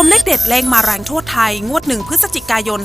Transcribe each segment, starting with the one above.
วมเลขเด็ดเลขมาแรงทั่วไทย งวด1พฤศจิกายน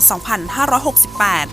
2568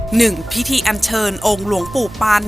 1. พิธีอัญเชิญองค์หลวงปู่ปาน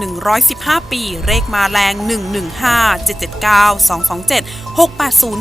115 ปี เลขมาแรง 115 779 227 680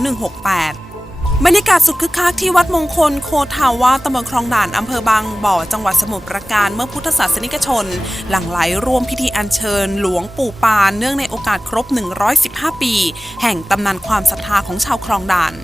168บรรยากาศสุดคึกคักที่วัดมงคลโคทาวาตำบลคลองด่านอำเภอบางบ่อ จังหวัดสมุทรปราการเมื่อพุทธศาสนิกชน หลั่งไหลร่วมพิธีอัญเชิญหลวงปู่ปานเนื่องในโอกาสครบ 115 ปี แห่งตำนานความศรัทธาของชาวคลองด่าน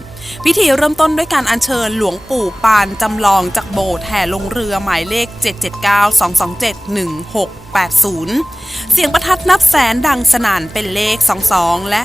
พิธีเริ่มต้นด้วยการอัญเชิญหลวงปู่ปานจำลองจากโบสถ์แห่ลงเรือหมายเลข 779 227 1680 เสียงประทัดนับแสนดังสนั่นเป็นเลข 22 และ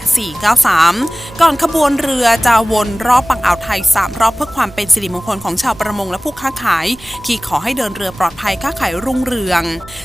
493 ก่อนขบวนเรือจะวนรอบฝั่งอ่าวไทย 3 รอบเพื่อความเป็นสิริมงคลของชาวประมงและผู้ค้าขาย ที่ขอให้เดินเรือปลอดภัยค้าขายรุ่งเรือง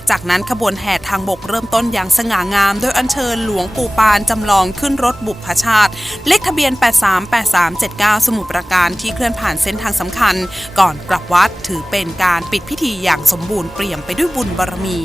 จากนั้นขบวนแห่ทางบกเริ่มต้นอย่างสง่างาม โดยอัญเชิญหลวงปู่ปานจำลองขึ้นรถบุพชาติ เลขทะเบียน 838379 สมุทรปราการที่เคลื่อนผ่านเส้นทางสำคัญ ก่อนกลับวัดถือเป็นการปิดพิธีอย่างสมบูรณ์เปี่ยมไปด้วยบุญบารมี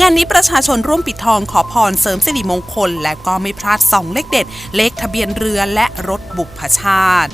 งานนี้ประชาชนร่วมปิดทองขอพรเสริมสิริมงคล และก็ไม่พลาดสองเลขเด็ด เลขทะเบียนเรือและรถบุพชาติ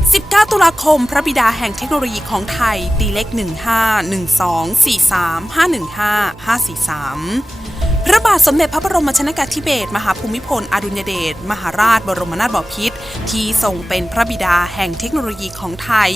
19 ตุลาคม พระบิดาแห่งเทคโนโลยีของไทย ตีเลข 15 12 43 515 543พระบาทสมเด็จพระบรมชนกาธิเบศรมหาภูมิพลอดุลยเดชมหาราชบรมนาถบพิตร ที่ทรงเป็นพระบิดาแห่งเทคโนโลยีของไทย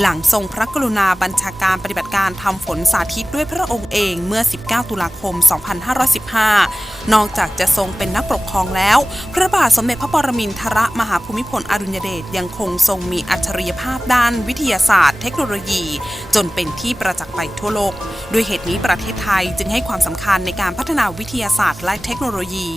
หลังทรงพระกรุณาบัญชาการปฏิบัติการทำฝนสาธิตด้วยพระองค์เองเมื่อ 19 ตุลาคม 2515 นอกจากจะทรงเป็นนักปกครองแล้ว พระบาทสมเด็จพระปรมินทรมหาภูมิพลอดุลยเดชยังคงทรงมีอัจฉริยภาพด้านวิทยาศาสตร์ เทคโนโลยี จนเป็นที่ประจักษ์ไปทั่วโลก ด้วยเหตุนี้ประเทศไทยจึงให้ความสำคัญในการพัฒนาวิทยาศาสตร์และเทคโนโลยี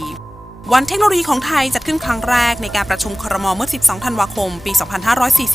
วันเทคโนโลยีของไทยจัดขึ้นครั้งแรกในการประชุมครมเมื่อ 12 ธันวาคม ปี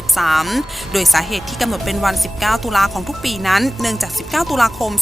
2543 โดยสาเหตุที่กำหนดเป็นวัน 19 ตุลาของทุกปีนั้น เนื่องจาก 19 ตุลาคม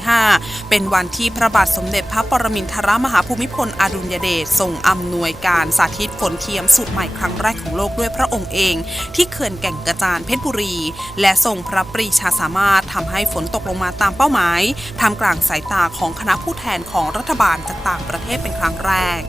2515 เป็นวันที่พระบาทสมเด็จพระปรมินทรมหาภูมิพลอดุลยเดชทรงอำนวยการสาธิตฝนเทียมสูตรใหม่ครั้งแรกของโลกด้วยพระองค์เอง ที่เขื่อนแก่งกระจานเพชรบุรี และทรงพระปรีชาสามารถทำให้ฝนตกลงมาตามเป้าหมายทำกลางสายตาของคณะผู้แทนของรัฐบาลจากต่างประเทศเป็นครั้งแรก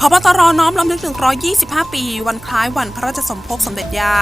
พบตรน้อมรำลึก 125 ปี วันคล้ายวันพระราชสมภพสมเด็จย่า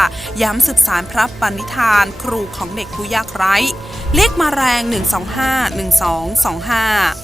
ย้ำสืบสารพระปณิธาน ครูของเด็กผู้ยากไร้ เลขมาแรง 125 1225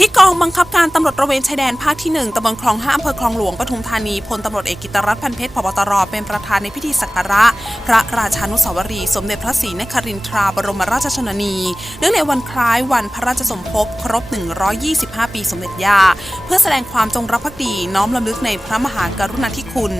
ที่กองบังคับการตำรวจตระเวนชายแดนภาคที่ 1ตำบลคลอง5อำเภอคลองหลวงปทุมธานีพลตำรวจเอกกิตรัตน์พันเพชรพบตรเป็นประธานในพิธีสักการะ พระราชานุสาวรีย์สมเด็จพระศรีนครินทราบรมราชชนนี เนื่องในวันคล้ายวันพระราชสมภพครบ 125 ปีสมเด็จย่าเพื่อแสดงความจงรักภักดีน้อมรำลึกในพระมหากรุณาธิคุณ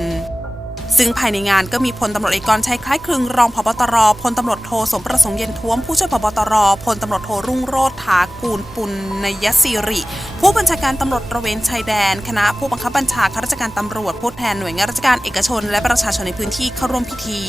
ซึ่งภายในงานก็มีพลตำรวจเอกกรชัยคล้ายคลึงรองพบตรพลตำรวจโทสมประสงค์เย็นท้วมผู้ช่วยพบตรพลตำรวจโทรุ่งโรธถากูลปุณนยศิริ ผู้บัญชาการตำรวจตระเวนชายแดน คณะผู้บังคับบัญชาข้าราชการตำรวจผู้แทนหน่วยงานราชการเอกชน และประชาชนในพื้นที่เข้าร่วมพิธี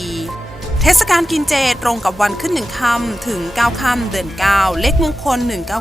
เทศกาลกินเจตรงกับวันขึ้นหนึ่งค่ำถึง 9ค่ำเดือน 9 เลขมงคล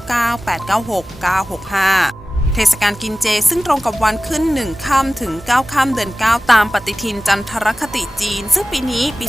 199 896 965เทศกาลกินเจ ซึ่งตรงกับวันขึ้น 1 ค่ำถึง 9 ค่ำเดือน 9 ตามปฏิทินจันทรคติจีน ซึ่งปีนี้ปี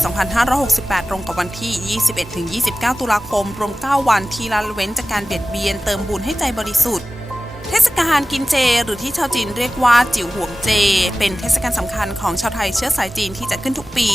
2568 ตรงกับวันที่ 21ถึง29 ตุลาคม รวม 9 วันที่ละเว้นจากการเบียดเบียนเติมบุญให้ใจบริสุทธิ์ เทศกาลกินเจ หรือที่ชาวจีนเรียกว่าจิ๋วหวงเจ เป็นเทศกาลสำคัญของชาวไทยเชื้อสายจีนที่จัดขึ้นทุกปี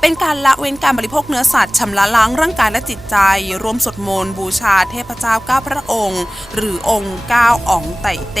เป็นการละเว้นการบริโภคเนื้อสัตว์ชำระล้างร่างกายและจิตใจ รวมสวดมนต์บูชาเทพเจ้าเก้าพระองค์ หรือองค์เก้าอ๋องไต่เต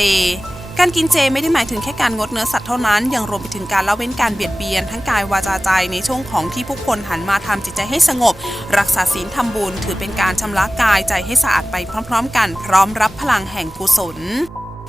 การกินเจไม่ได้หมายถึงแค่การงดเนื้อสัตว์เท่านั้น ยังรวมไปถึงการละเว้นการเบียดเบียนทั้งกายวาจาใจในช่วงของที่ผู้คนหันมาทำจิตใจให้สงบ รักษาศีลทำบุญถือเป็นการชำระกายใจให้สะอาดไปพร้อม ๆ กันพร้อมรับพลังแห่งกุศล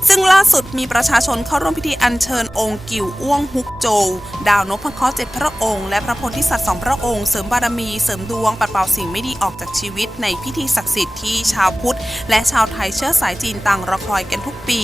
ซึ่งล่าสุดมีประชาชนเข้าร่วมพิธีอัญเชิญองค์กิวอ้วงฮุกโจวดาวนพเคราะห์เจ็ดพระองค์ และพระโพธิสัตว์สองพระองค์เสริมบารมีเสริมดวงปัดเป่าสิ่งไม่ดีออกจากชีวิต ในพิธีศักดิ์สิทธิ์ที่ชาวพุทธ และชาวไทยเชื้อสายจีนต่างรอคอยกันทุกปี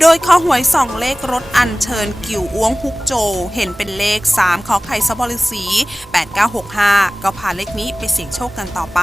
โดยข้อหวยสองเลขรถอัญเชิญกิวอ้วงฮุกโจวเห็นเป็นเลข3ขอไข่ซบบริสี8965 ก็พาเลขนี้ไปเสี่ยงโชคกันต่อไป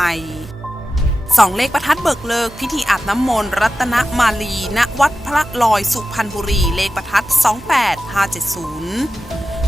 สองเลขประทัดเบิกเลิก พิธีอาบน้ำมนต์รัตนมาลีณวัดพระลอยสุพรรณบุรีเลขประทัด 28570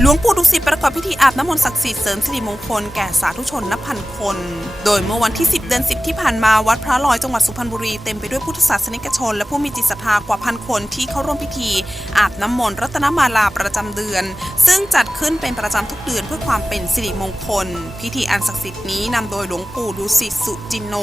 หลวงปู่ดุสิตประกอบพิธีอาบน้ำมนต์ศักดิ์สิทธิ์เสริมสิริมงคลแก่สาธุชนนับพันคน โดยเมื่อวันที่ 10 เดือน ที่ผ่านมาวัดพระลอยจังหวัดสุพรรณบุรีเต็มไปด้วยพุทธศาสนิกชน และผู้มีจิตศรัทธากว่าพันคนที่เข้าร่วมพิธี อาบน้ำมนต์รัตนมาลาประจำเดือน ซึ่งจัดขึ้นเป็นประจำทุกเดือนเพื่อความเป็นสิริมงคล พิธีอันศักดิ์สิทธิ์นี้นำโดยหลวงปู่ดุสิตสุจินโน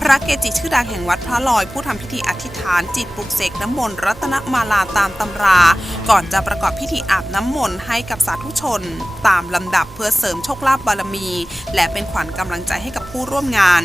พระเกจิชื่อดังแห่งวัดพระลอย ผู้ทำพิธีอธิษฐานจิตปลุกเสกน้ำมนต์รัตนมาลาตามตำรา ก่อนจะประกอบพิธีอาบน้ำมนต์ให้กับสาธุชน ตามลำดับเพื่อเสริมโชคลาภบารมี และเป็นขวัญกำลังใจให้กับผู้ร่วมงาน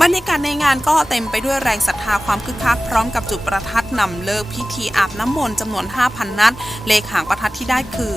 บรรยากาศในงานก็เต็มไปด้วยแรงศรัทธาความคึกคักพร้อมกับจุดประทัดนำเลิกพิธีอาบน้ำมนต์จำนวน 5,000 นัด เลขหางประทัดที่ได้คือ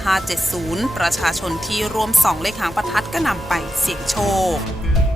28570 ประชาชนที่รวมส่องเลขหางประทัดก็นำไปเสี่ยงโชค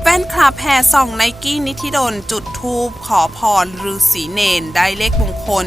แฟนคลับแห่ส่องไนกี้นิธิดลจุดทูบขอพรฤาษีเนน ได้เลขมงคล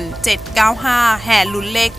795 แห่ลุ้นเลข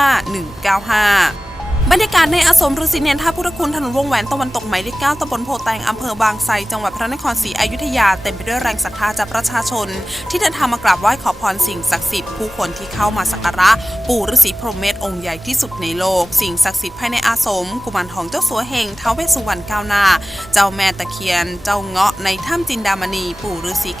795 195 บรรยากาศในอาสมฤาษีเนนท่าพุทธคุณถนนวงแหวนตะวันตกหมายเลข9ตำบลโพแตงอำเภอบางไทรจังหวัดพระนครศรีอยุธยาเต็มไปด้วยแรงศรัทธาจากประชาชน ที่เดินทางมากราบไหว้ขอพรสิ่งศักดิ์สิทธิ์ผู้คนที่เข้ามาสักการะ ปู่ฤาษีพรหมเมธองค์ใหญ่ที่สุดในโลก สิ่งศักดิ์สิทธิ์ภายในอาสม กุมารทองเจ้าสัวเฮงท้าวเวสสุวรรณก้าวหน้า เจ้าแม่ตะเคียน เจ้าเงาะในถ้ำจินดามณี ปู่ฤาษีเ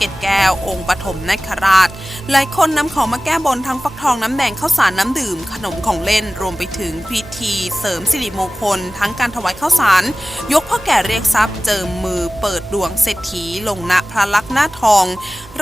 กตแก้ว องค์ปฐมนคราช หลายคนนำของมาแก้บนทั้งฟักทองน้ำแดงข้าวสารน้ำดื่ม ขนมของเล่นรวมไปถึงพิธีเสริมสิริมงคล ทั้งการถวายข้าวสาร ยกพ่อแก่เรียกทรัพย์เจิมมือเปิดดวงเศรษฐีลงณพระลักษณ์หน้าทอง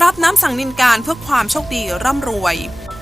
รับน้ำสังนินการเพื่อความโชคดีร่ำรวย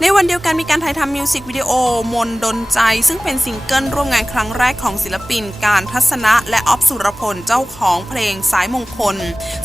ในวันเดียวกันมีการถ่ายทำมิวสิกวิดีโอ มนดนใจ ซึ่งเป็นซิงเกิลร่วมงานครั้งแรกของศิลปิน การทัศนะและออฟสุรพลเจ้าของเพลงสายมงคล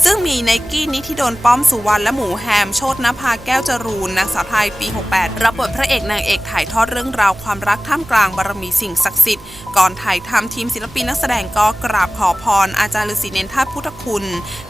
ซึ่งมีไนกี้นิธิดลป้อมสุวรรณและหมูแฮม โชตนภาแก้วจรูนนางสาวไทยปี 68 รับบทพระเอกนางเอกถ่ายทอดเรื่องราวความรักท่ามกลางบารมีสิ่งศักดิ์สิทธิ์ก่อนถ่ายทำทีมศิลปินนักแสดงก็กราบขอพร อาจารย์ฤาษีเนนท่าพุทธคุณ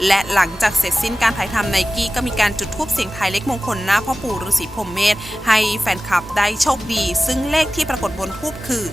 และหลังจากเสร็จสิ้นการถ่ายทำไนกี้ก็มีการจุดธูปเสียงทายเลขมงคลหน้าพ่อปู่ฤาษีพรหมเมธใให้แฟนคลับได้โชคดี ซึ่งเลขที่ปรากฏบนทูปคือ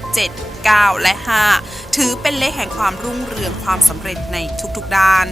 7 9 และ 5 ถือเป็นเลขแห่งความรุ่งเรืองความสำเร็จในทุกๆด้าน